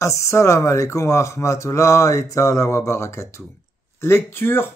Assalamu alaikum wa rahmatullahi ta'ala wa barakatuh. Lecture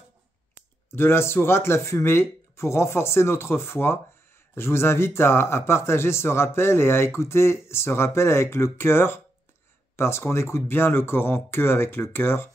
de la sourate La Fumée pour renforcer notre foi. Je vous invite à, à partager ce rappel et à écouter ce rappel avec le cœur, parce qu'on écoute bien le Coran que avec le cœur,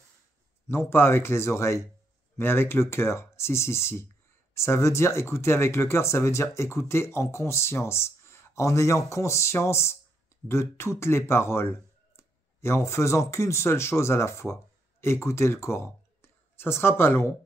non pas avec les oreilles, mais avec le cœur. Si, si, si. Ça veut dire écouter avec le cœur, ça veut dire écouter en conscience, en ayant conscience de toutes les paroles et en faisant qu'une seule chose à la fois, écouter le Coran. Ça sera pas long,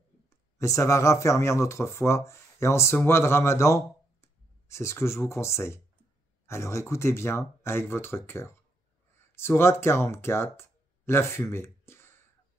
mais ça va raffermir notre foi et en ce mois de Ramadan, c'est ce que je vous conseille. Alors écoutez bien avec votre cœur. Sourate 44, la fumée.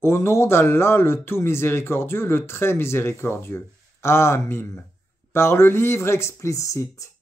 Au nom d'Allah, le tout miséricordieux, le très miséricordieux. Amim. Par le livre explicite.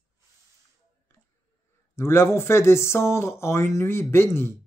Nous l'avons fait descendre en une nuit bénie,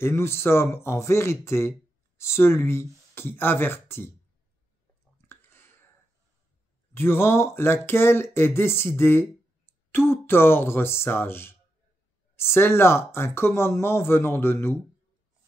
et nous sommes en vérité celui qui avertit. Durant laquelle est décidé tout ordre sage. C'est là un commandement venant de nous,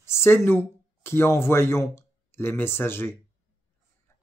c'est nous qui envoyons les messagers.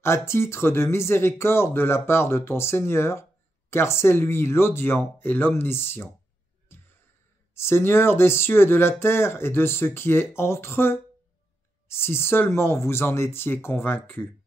À titre de miséricorde de la part de ton Seigneur, car c'est lui l'audient et l'omniscient. Seigneur des cieux et de la terre et de ce qui est entre eux, si seulement vous en étiez convaincus.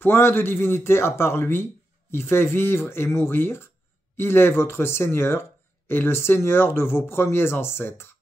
Point de divinité à part lui, il fait vivre et mourir, il est votre Seigneur et le Seigneur de vos premiers ancêtres.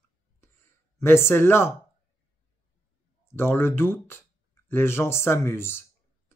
Mais c'est là, dans le doute, les gens s'amusent.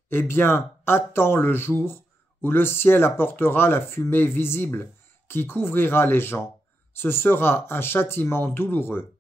Eh bien, attends le jour où le ciel apportera la fumée visible qui couvrira les gens ce sera un châtiment douloureux.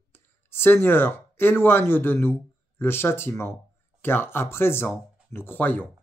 Seigneur, éloigne de nous le châtiment, car à présent nous croyons.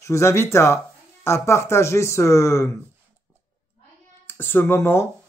Je vous invite à, partager ce, ce moment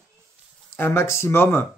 un maximum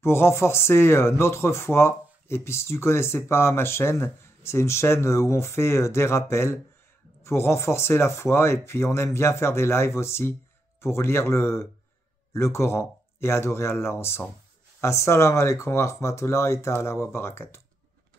pour renforcer euh, notre foi. Et puis si tu connaissais pas ma chaîne, c'est une chaîne où on fait euh, des rappels pour renforcer la foi. Et puis on aime bien faire des lives aussi pour lire le, Coran et adorer Allah ensemble. Assalamu alaikum wa rahmatullahi ta'ala wa barakatuh.